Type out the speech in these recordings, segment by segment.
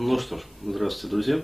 Ну что ж, здравствуйте, друзья.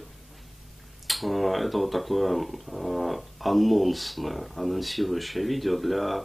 А, это вот такое а, анонсное, анонсирующее видео для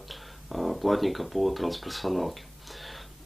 а, платника по трансперсоналке.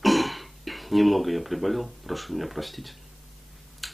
Немного я приболел, прошу меня простить.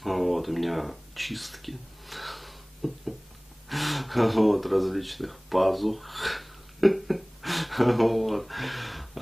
Вот, у меня чистки. Вот, различных пазух. Вот.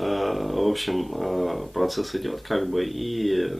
Э, в общем, э, процесс идет как бы, и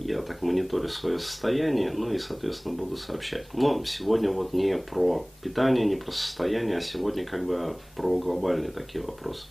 я так мониторю свое состояние, ну и, соответственно, буду сообщать. Но сегодня вот не про питание, не про состояние, а сегодня как бы про глобальные такие вопросы.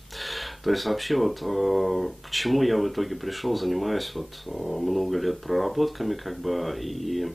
То есть вообще вот э, к чему я в итоге пришел, занимаюсь вот много лет проработками как бы и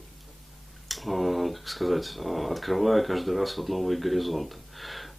как сказать, открывая каждый раз вот новые горизонты.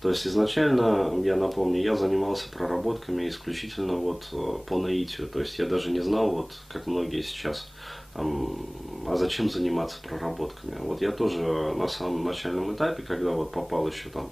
То есть изначально, я напомню, я занимался проработками исключительно вот э, по наитию. То есть я даже не знал, вот как многие сейчас, а зачем заниматься проработками. Вот я тоже на самом начальном этапе, когда вот попал еще там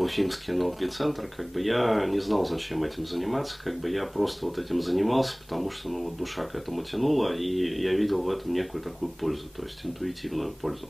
Уфимский НЛП-центр, как бы я не знал, зачем этим заниматься, как бы я просто вот этим занимался, потому что ну, вот душа к этому тянула, и я видел в этом некую такую пользу, то есть интуитивную пользу.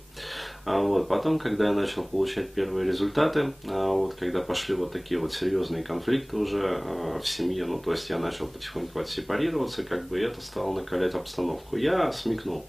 А вот, потом, когда я начал получать первые результаты, а вот, когда пошли вот такие вот серьезные конфликты уже а, в семье, ну, то есть я начал потихоньку отсепарироваться, как бы это стало накалять обстановку. Я смекнул.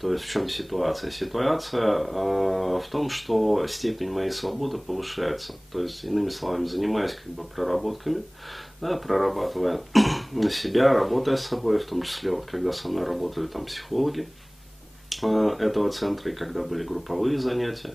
То есть в чем ситуация? Ситуация э, в том, что степень моей свободы повышается. То есть, иными словами, занимаясь как бы проработками, да, прорабатывая на себя, работая с собой, в том числе вот когда со мной работали там психологи, Э, этого центра, и когда были групповые занятия.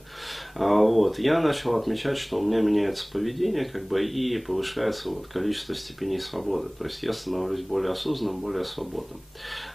А, вот, я начал отмечать, что у меня меняется поведение, как бы, и повышается вот, количество степеней свободы. То есть я становлюсь более осознанным, более свободным.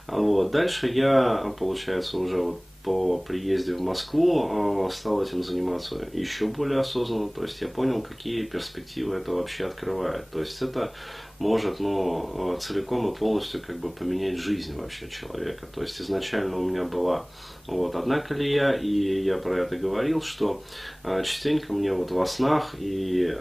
А, вот, дальше я, получается, уже вот по приезде в Москву э, стал этим заниматься еще более осознанно, то есть я понял, какие перспективы это вообще открывает. То есть это может ну, целиком и полностью как бы поменять жизнь вообще человека. То есть изначально у меня была вот, одна колея, и я про это говорил, что э, частенько мне вот во снах и э,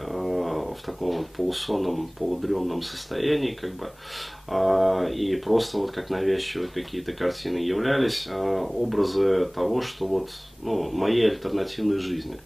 в таком вот полусонном, полудремном состоянии, как бы, э, и просто вот как навязчивые какие-то картины являлись э, образы того, что вот, ну, моей альтернативной жизни.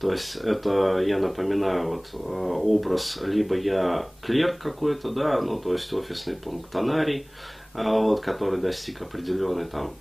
То есть это, я напоминаю, вот э, образ, либо я клерк какой-то, да, ну то есть офисный пунктонарий, а, вот, который достиг определенной там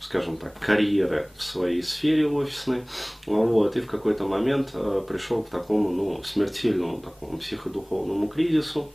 скажем так, карьеры в своей сфере офисной, вот, и в какой-то момент э, пришел к такому, ну, смертельному такому психодуховному кризису,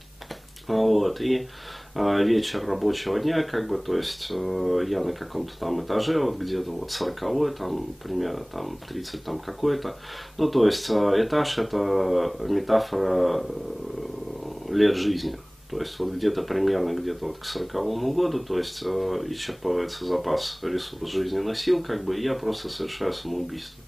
вот, и вечер рабочего дня, как бы, то есть э, я на каком-то там этаже, вот где-то вот 40 там примерно там 30 там какой-то, ну, то есть э, этаж это метафора э, лет жизни, то есть вот где-то примерно где-то вот к 40 году, то есть э, исчерпывается запас ресурс жизненных сил, как бы, и я просто совершаю самоубийство.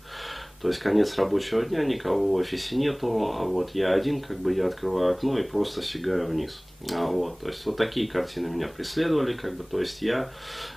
То есть конец рабочего дня, никого в офисе нету, а вот я один, как бы я открываю окно и просто сигаю вниз. А вот, то есть вот такие картины меня преследовали, как бы, то есть я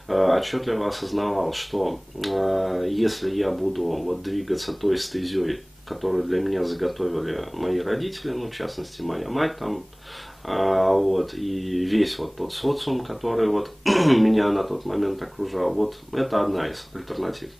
э, отчетливо осознавал, что э, если я буду вот двигаться той стезей, которую для меня заготовили мои родители, ну, в частности, моя мать там, а, вот, и весь вот тот социум, который вот меня на тот момент окружал, вот это одна из альтернатив.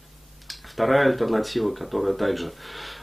Вторая альтернатива, которая также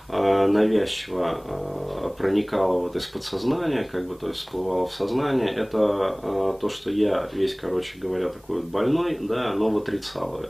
э, навязчиво э, проникала вот из подсознания, как бы, то есть всплывала в сознание, это э, то, что я весь, короче говоря, такой вот больной, да, но в отрицалове.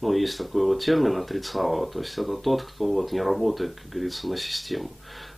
Ну, есть такой вот термин отрицалово, то есть это тот, кто вот не работает, как говорится, на систему.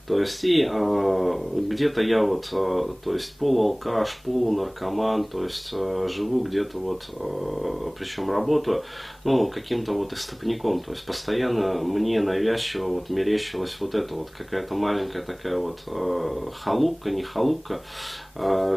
То есть и э, где-то я вот, э, то есть полуалкаш, полунаркоман, то есть э, живу где-то вот, э, причем работаю, ну, каким-то вот истопником, то есть постоянно мне навязчиво вот мерещилась вот эта вот какая-то маленькая такая вот э, халупка, не халупка,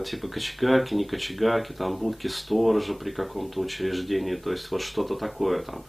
типа кочегарки, не кочегарки, там будки сторожа при каком-то учреждении, то есть вот что-то такое там.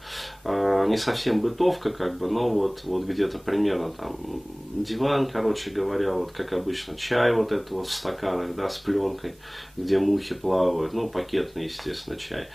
Э, не совсем бытовка как бы, но вот, вот где-то примерно там диван, короче говоря, вот как обычно, чай вот это вот в стаканах, да, с пленкой, где мухи плавают, ну, пакетный, естественно, чай.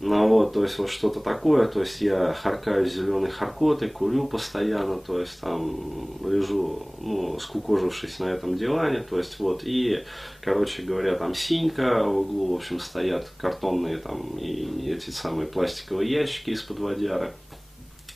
Ну вот, то есть вот что-то такое, то есть я харкаю зеленый харкоты, курю постоянно, то есть там лежу, ну, скукожившись на этом диване, то есть вот, и, короче говоря, там синька в углу, в общем, стоят картонные там и эти самые пластиковые ящики из-под водяры.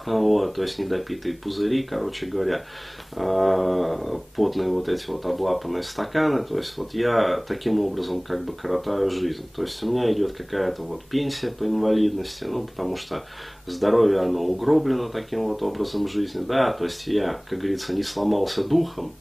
вот, то есть недопитые пузыри, короче говоря, э, потные вот эти вот облапанные стаканы, то есть вот я таким образом как бы коротаю жизнь. То есть у меня идет какая-то вот пенсия по инвалидности, ну потому что здоровье оно угроблено таким вот образом жизни, да, то есть я, как говорится, не сломался духом,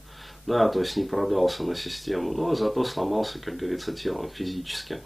да, то есть не продался на систему, но зато сломался, как говорится, телом физически.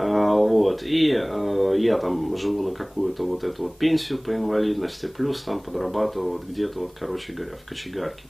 А, вот, и э, я там живу на какую-то вот эту вот пенсию по инвалидности, плюс там подрабатываю вот где-то вот, короче говоря, в кочегарке.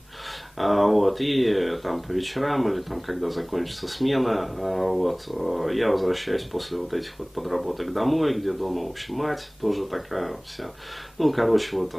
А, вот, и там по вечерам или там, когда закончится смена, а, вот, я возвращаюсь после вот этих вот подработок домой, где дома, в общем, мать тоже такая вся. Ну, короче, вот,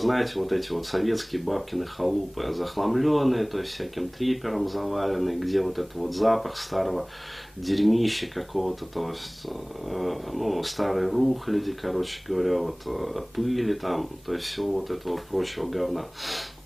знаете, вот эти вот советские бабкины халупы, захламленные, то есть всяким трипером заваленные, где вот этот вот запах старого дерьмища какого-то, то есть, э, ну, старые рухляди, короче говоря, вот, э, пыли там, то есть всего вот этого прочего говна.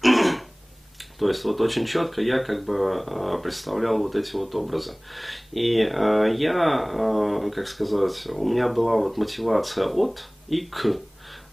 То есть вот очень четко я как бы э, представлял вот эти вот образы. И я, как сказать, у меня была вот мотивация от и к.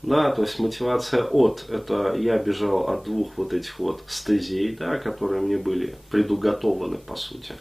Да, то есть мотивация от, это я бежал от двух вот этих вот стезей, да, которые мне были предуготованы по сути.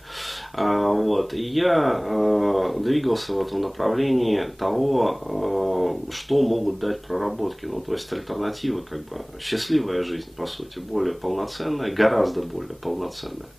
А, вот, и я а, двигался в направлении того, а, что могут дать проработки, ну то есть альтернативы, как бы счастливая жизнь по сути, более полноценная, гораздо более полноценная.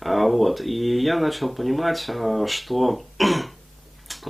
А, вот, и я начал понимать, а, что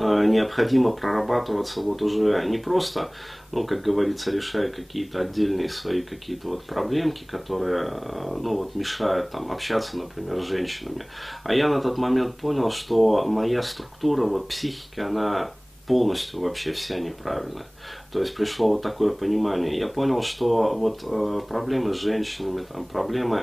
необходимо прорабатываться вот уже не просто ну, как говорится, решая какие-то отдельные свои какие-то вот проблемки, которые, э, ну, вот мешают там общаться, например, с женщинами. А я на тот момент понял, что моя структура, вот психика, она полностью вообще вся неправильная. То есть пришло вот такое понимание. Я понял, что вот э, проблемы с женщинами, там, проблемы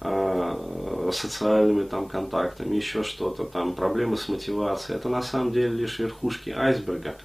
э, социальными там, контактами, еще что-то, там, проблемы с мотивацией, это на самом деле лишь верхушки айсберга.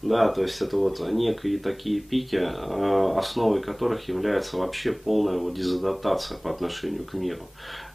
Да, то есть это вот некие такие пики, э, основой которых является вообще полная вот дезадаптация по отношению к миру.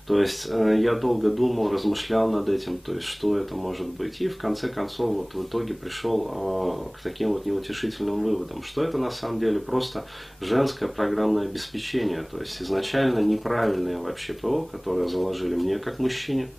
То есть э, я долго думал, размышлял над этим, то есть что это может быть. И в конце концов вот в итоге пришел э, к таким вот неутешительным выводам, что это на самом деле просто женское программное обеспечение. То есть изначально неправильное вообще ПО, которое заложили мне как мужчине,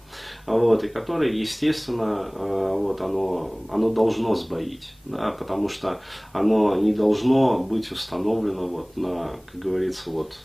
вот, и которое, естественно, э, вот оно, оно должно сбоить, да, потому что оно не должно быть установлено вот на, как говорится, вот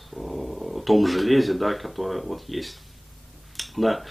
том железе, да, которое вот есть. Да,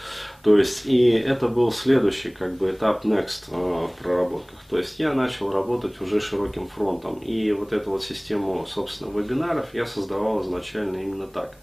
то есть и это был следующий как бы этап next э, в проработках. То есть я начал работать уже широким фронтом. И вот эту вот систему, собственно, вебинаров я создавал изначально именно так.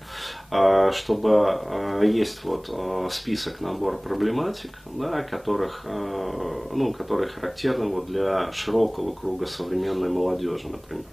Э, чтобы э, есть вот э, список, набор проблематик, да, которых, э, ну, которые характерны вот для широкого круга современной молодежи, например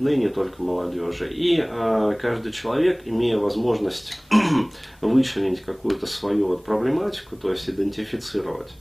ныне только молодежи. И э, каждый человек, имея возможность вычленить какую-то свою вот проблематику, то есть идентифицировать,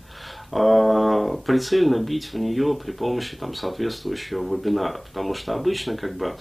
э, прицельно бить в нее при помощи там, соответствующего вебинара. Потому что обычно как бы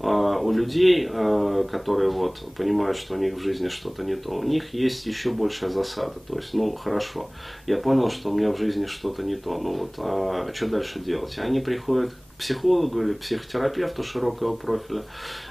э, у людей, э, которые вот понимают, что у них в жизни что-то не то, у них есть еще большая засада. То есть, ну хорошо, я понял, что у меня в жизни что-то не то, ну вот, а что дальше делать? Они приходят психологу или психотерапевту широкого профиля.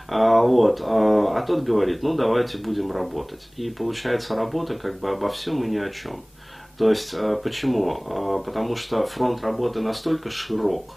А, вот, а, а тот говорит, ну давайте будем работать. И получается работа как бы обо всем и ни о чем. То есть а, почему? А, потому что фронт работы настолько широк,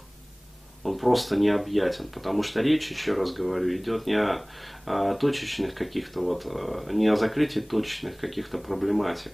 он просто необъятен, потому что речь, еще раз говорю, идет не о, о точечных каких-то вот, а, не о закрытии точечных каких-то проблематик,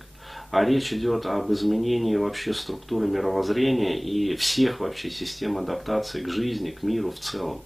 а речь идет об изменении вообще структуры мировоззрения и всех вообще систем адаптации к жизни, к миру в целом.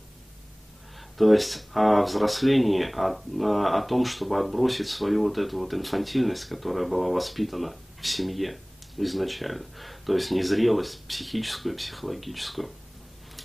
То есть о взрослении, о, о том, чтобы отбросить свою вот эту вот инфантильность, которая была воспитана в семье изначально. То есть незрелость психическую, психологическую.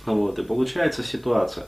Вот, и получается ситуация,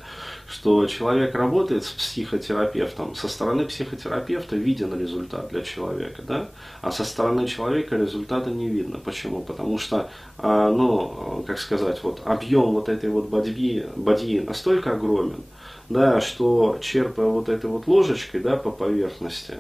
что человек работает с психотерапевтом, со стороны психотерапевта виден результат для человека, да? а со стороны человека результата не видно. Почему? Потому что, а, ну, как сказать, вот объем вот этой вот бадьи, бадьи настолько огромен, да, что черпая вот этой вот ложечкой да, по поверхности,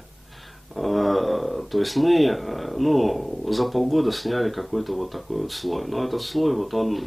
то есть мы ну, за полгода сняли какой-то вот такой вот слой. Но этот слой, вот он,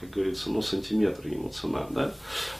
как говорится, ну сантиметр ему цена. Да?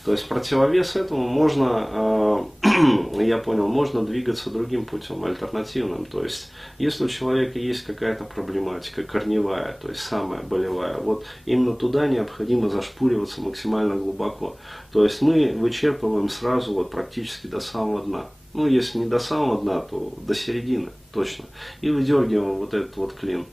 То есть противовес этому можно, я понял, можно двигаться другим путем, альтернативным. То есть если у человека есть какая-то проблематика корневая, то есть самая болевая, вот именно туда необходимо зашпуриваться максимально глубоко. То есть мы вычерпываем сразу вот практически до самого дна. Ну, если не до самого дна, то до середины точно. И выдергиваем вот этот вот клин.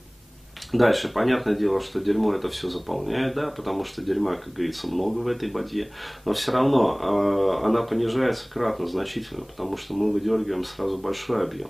Дальше, понятное дело, что дерьмо это все заполняет, да, потому что дерьма, как говорится, много в этой бадье, но все равно э, она понижается кратно, значительно, потому что мы выдергиваем сразу большой объем.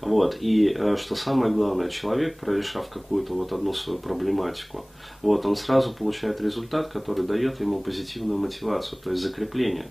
Вот, и э, что самое главное, человек, прорешав какую-то вот одну свою проблематику, вот, он сразу получает результат, который дает ему позитивную мотивацию, то есть закрепление.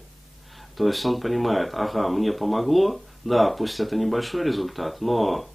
То есть он понимает, ага, мне помогло, да, пусть это небольшой результат, но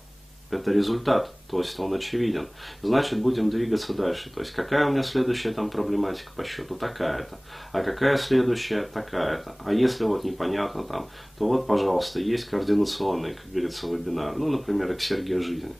это результат, то есть он очевиден. Значит, будем двигаться дальше. То есть, какая у меня следующая там проблематика по счету? Такая-то. А какая следующая? Такая-то. А если вот непонятно там, то вот, пожалуйста, есть координационный, как говорится, вебинар. Ну, например, эксергия жизни.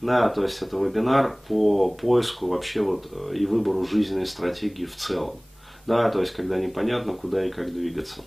Да, то есть это вебинар по поиску вообще вот э, и выбору жизненной стратегии в целом. Да, то есть когда непонятно, куда и как двигаться.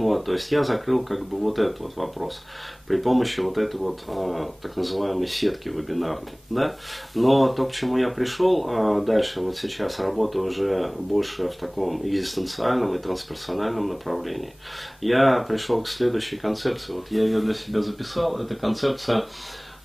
Вот, то есть я закрыл как бы вот этот вот вопрос при помощи вот этой вот а, так называемой сетки вебинарной. Да? Но то, к чему я пришел а, дальше, вот сейчас работаю уже больше в таком экзистенциальном и трансперсональном направлении. Я пришел к следующей концепции. Вот я ее для себя записал. Это концепция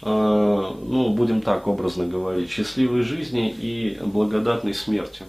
а, ну, будем так образно говорить, счастливой жизни и благодатной смерти.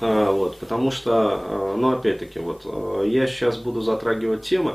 А, вот, потому что, а, ну опять-таки, вот а, я сейчас буду затрагивать темы,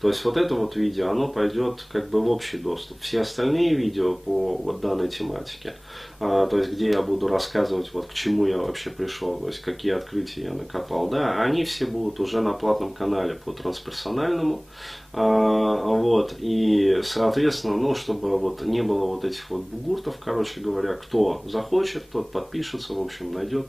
то есть вот это вот видео, оно пойдет как бы в общий доступ. Все остальные видео по вот данной тематике, то есть где я буду рассказывать вот к чему я вообще пришел, то есть какие открытия я накопал, да, они все будут уже на платном канале по трансперсональному, вот, и соответственно, ну, чтобы вот не было вот этих вот бугуртов, короче говоря, кто захочет, тот подпишется, в общем, найдет,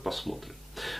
посмотрит.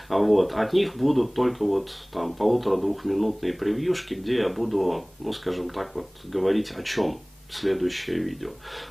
А вот. От них будут только вот там полутора-двухминутные превьюшки, где я буду, ну скажем так, вот говорить о чем следующее видео.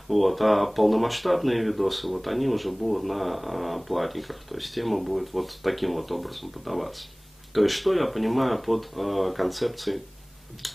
Вот. А полномасштабные видосы, вот они уже будут на а, платниках. То есть тема будет вот таким вот образом подаваться. То есть что я понимаю под а, концепцией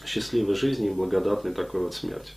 счастливой жизни и благодатной такой вот смерти.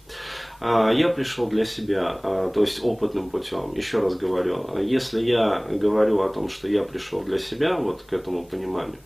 А, я пришел для себя, а, то есть опытным путем. Еще раз говорю, если я говорю о том, что я пришел для себя, вот к этому пониманию,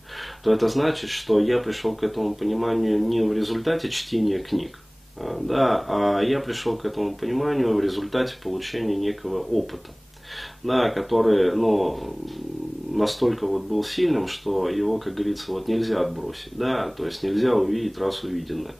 то это значит, что я пришел к этому пониманию не в результате чтения книг, а, да, а я пришел к этому пониманию в результате получения некого опыта да, который ну, настолько вот был сильным, что его, как говорится, вот нельзя отбросить, да, то есть нельзя увидеть раз увиденное,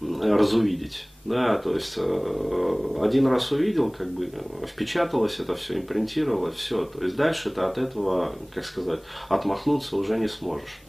разувидеть. Да, то есть э, один раз увидел, как бы впечаталось это все, импринтировалось, все. То есть дальше ты от этого, как сказать, отмахнуться уже не сможешь.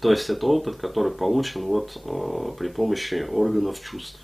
То есть это опыт, который получен вот э, при помощи органов чувств.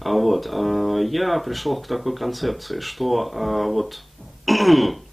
А вот, э, я пришел к такой концепции, что э, вот э,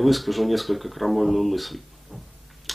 выскажу несколько крамольную мысль.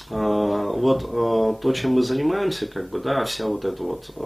А, вот а, то, чем мы занимаемся, как бы, да, вся вот эта вот, а,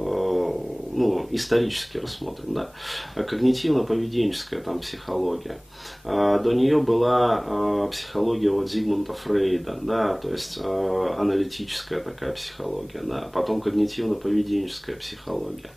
ну, исторически рассмотрим, да, когнитивно-поведенческая там психология. До нее была психология вот Зигмунда Фрейда, да, то есть аналитическая такая психология, да, потом когнитивно-поведенческая психология,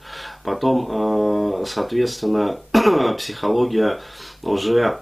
потом, соответственно, психология уже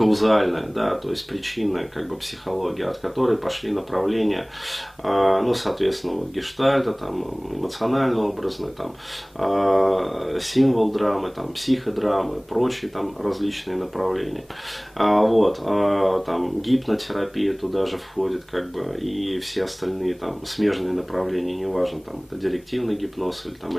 каузальная, да, то есть причинная как бы психология, от которой пошли направления, э, ну, соответственно, вот гештальта, там, эмоционально-образные, там, э, символ драмы, там, психодрамы, прочие там различные направления. А, вот, э, там, гипнотерапия туда же входит, как бы, и все остальные там смежные направления, неважно, там, это директивный гипноз или там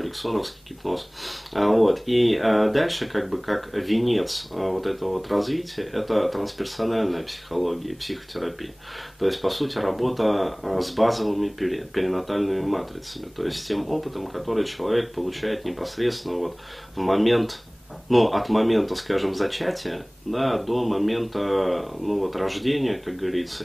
эриксоновский гипноз. А, вот, и э, дальше, как бы, как венец э, вот этого вот развития, это это трансперсональная психология, психотерапия. То есть, по сути, работа а, с базовыми перинатальными матрицами, то есть с тем опытом, который человек получает непосредственно вот в момент ну, от момента, скажем, зачатия, да, до момента, ну, вот, рождения, как говорится,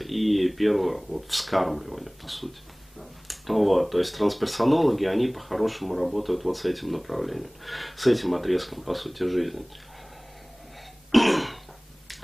и первого вот, вскармливания, по сути. Вот, то есть трансперсонологи, они по-хорошему работают вот с этим направлением, с этим отрезком, по сути, жизни.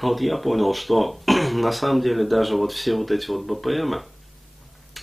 Вот я понял, что на самом деле даже вот все вот эти вот БПМы,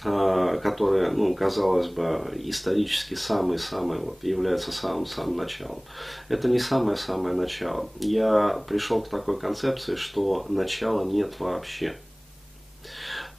а, которые, ну, казалось бы, исторически самые-самые, вот, являются самым-самым началом. Это не самое-самое начало. Я пришел к такой концепции, что начала нет вообще.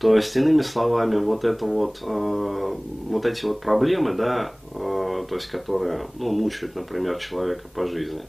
То есть, иными словами, вот это вот, э, вот эти вот проблемы, да, э, то есть, которые, ну, мучают, например, человека по жизни,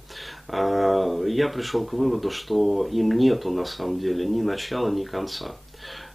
э, я пришел к выводу, что им нету на самом деле ни начала, ни конца.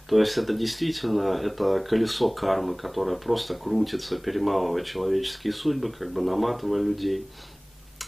То есть это действительно это колесо кармы, которое просто крутится, перемалывая человеческие судьбы, как бы наматывая людей.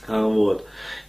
А, вот.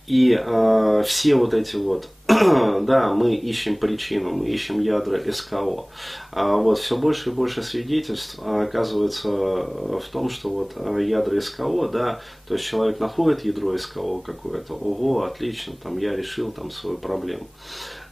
И э, все вот эти вот, да, мы ищем причину, мы ищем ядра СКО. А вот все больше и больше свидетельств а, оказывается в том, что вот а, ядра СКО, да, то есть человек находит ядро СКО какое-то, ого, отлично, там я решил там свою проблему.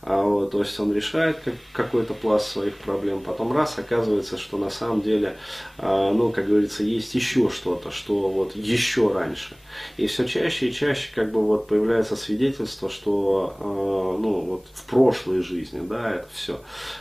А вот, то есть он решает как, какой-то пласт своих проблем, потом раз оказывается, что на самом деле, э, ну, как говорится, есть еще что-то, что вот еще раньше. И все чаще и чаще как бы вот появляется свидетельство, что э, ну, вот в прошлой жизни, да, это все.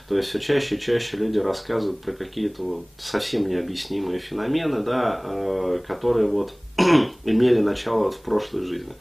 То есть все чаще и чаще люди рассказывают про какие-то вот совсем необъяснимые феномены, да, э, которые вот имели начало вот в прошлой жизни.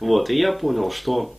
Вот, и я понял, что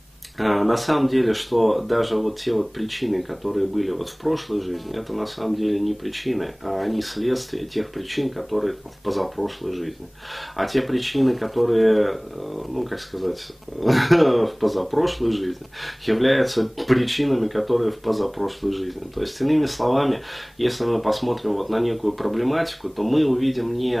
на самом деле, что даже вот те вот причины, которые были вот в прошлой жизни, это на самом деле не причины, а они следствие тех причин, которые в позапрошлой жизни. А те причины, которые, э, ну как сказать, в позапрошлой жизни, являются причинами, которые в позапрошлой жизни. То есть, иными словами, если мы посмотрим вот на некую проблематику, то мы увидим не,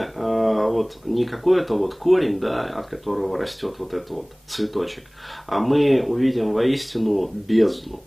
а, вот, не какой-то вот корень, да, от которого растет вот этот вот цветочек, а мы увидим увидим воистину бездну.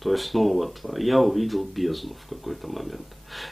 То есть, ну вот, я увидел бездну в какой-то момент.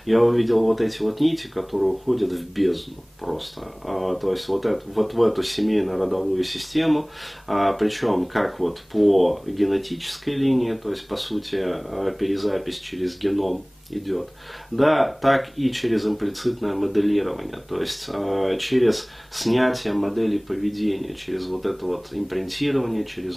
Я увидел вот эти вот нити, которые уходят в бездну просто. А, то есть вот, это, вот в эту семейно-родовую систему, а, причем как вот по генетической линии, то есть по сути а, перезапись через геном идет, да, так и через имплицитное моделирование, то есть э, через снятие моделей поведения, через вот это вот импринтирование, через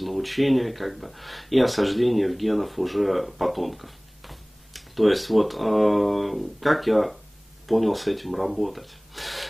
научение как бы и осаждение в генов уже потомков. То есть вот э, как я понял с этим работать.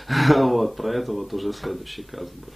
Вот, про это вот уже следующий каст будет.